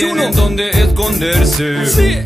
tienen donde esconderse. Sí.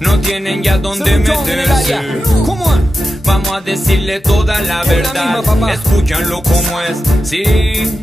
No tienen ya área. meterse. Vamos a decirle toda la verdad. Escúchanlo como es. Sí.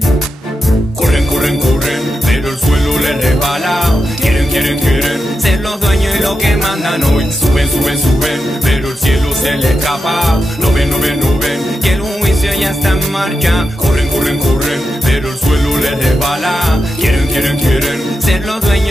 Corren, corren, corren, pero el suelo les resbala. Quieren, quieren, quieren ser los dueños y lo que mandan hoy. Suben, suben, suben, pero el cielo se les escapa. No ven, no ven, no ven que el juicio ya está en marcha. Corren, corren, corren, pero el suelo les resbala. Quieren, quieren, quieren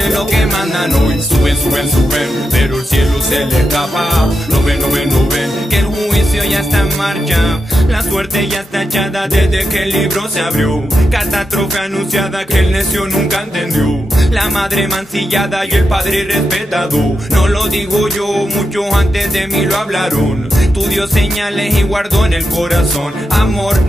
lo que mandan hoy. Suben, suben, suben, pero el cielo se les escapa. No ven, no ven, no ven que el juicio ya está en marcha. La suerte ya está echada desde que el libro se abrió. Catástrofe anunciada que el necio nunca entendió. La madre mancillada y el padre respetado. No lo digo yo, muchos antes de mí lo hablaron. Tu Dios señales y guardó en el corazón. Amor,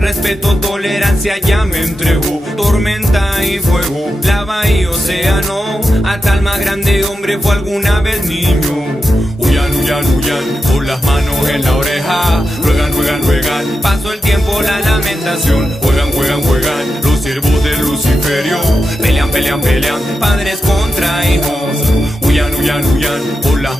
respeto, tolerancia ya me entregó. Tormenta y fuego, lava y océano. Hasta el más grande hombre fue alguna vez niño. Huyan, huyan, huyan, con las manos en la oreja. Ruegan, ruegan, ruegan. Pasó el tiempo, la lamentación. Juegan, juegan, juegan. Los siervos del Luciferio. Pelean, pelean, pelean. Padres contra hijos. Huyan, huyan, huyan, con las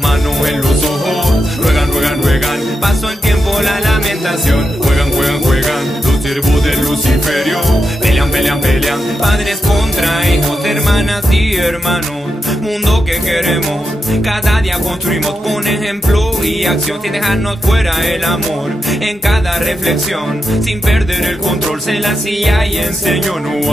manos en los ojos. Ruegan, ruegan, ruegan. Pasó el tiempo, la lamentación. Juegan, juegan, juegan. Los siervos del Luciferio. Pelean, pelean, pelean. Padres contra hijos, hermanas y hermanos. Mundo que queremos. Cada día construimos con ejemplo y acción sin dejarnos fuera el amor. En cada reflexión, sin perder el control, se la hacía y enseñó. No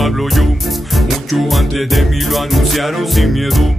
hablo yo. Mucho antes de mí lo anunciaron sin miedo.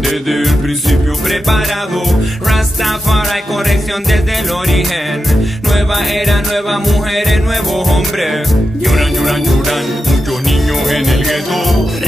Desde el principio preparado. Rastafari, corrección desde el origen. Nueva era, nueva mujer, nuevo hombre. Lloran, lloran, lloran. Muchos niños en el gueto.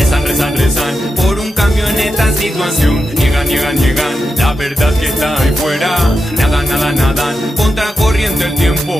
Verdad que está ahí fuera. Nada, nada, nada. Contra corriente el tiempo.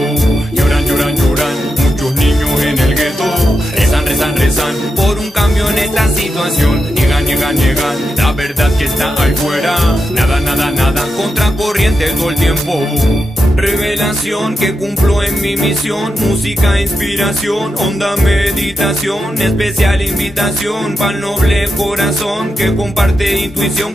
Lloran, lloran, lloran. Muchos niños en el gueto. Rezan, rezan, rezan. Por un cambio en esta situación. Niegan, niegan, niegan. La verdad que está ahí fuera. Nada, nada, nada. Contra corriente todo el tiempo. Revelación que cumplo en mi misión. Música, inspiración, onda, meditación. Especial invitación para el noble corazón que comparte intuición,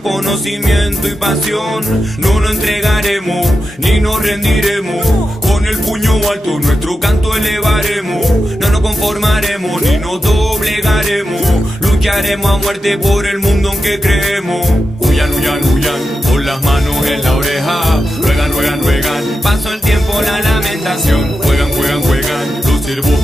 conocimiento y pasión. No nos entregaremos ni nos rendiremos. Con el puño alto nuestro canto elevaremos. No nos conformaremos ni nos doblegaremos. Lucharemos a muerte por el mundo en que creemos. Huyan, huyan, huyan, con las manos en la oreja.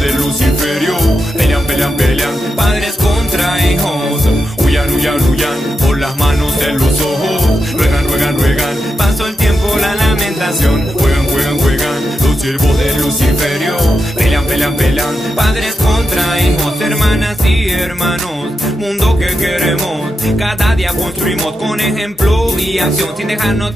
Del Luciferio. Pelean, pelean, pelean. Padres contra hijos. Huyan, huyan, huyan. Por las manos en los ojos. Ruegan, ruegan, ruegan. Pasó el tiempo, la lamentación. Juegan, juegan, juegan. Los siervos del Luciferio. Pelean, pelean, pelean. Padres contra hijos, hermanas y hermanos. Mundo que queremos. Cada día construimos con ejemplo y acción sin dejarnos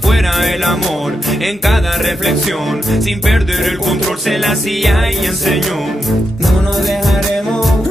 fuera el amor. En cada reflexión, sin perder el control, se la hacía y enseñó. No nos dejaremos,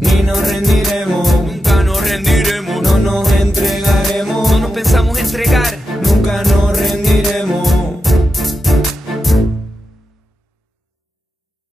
ni nos rendiremos. Nunca nos rendiremos, no nos entregaremos. No nos pensamos entregar, nunca nos rendiremos.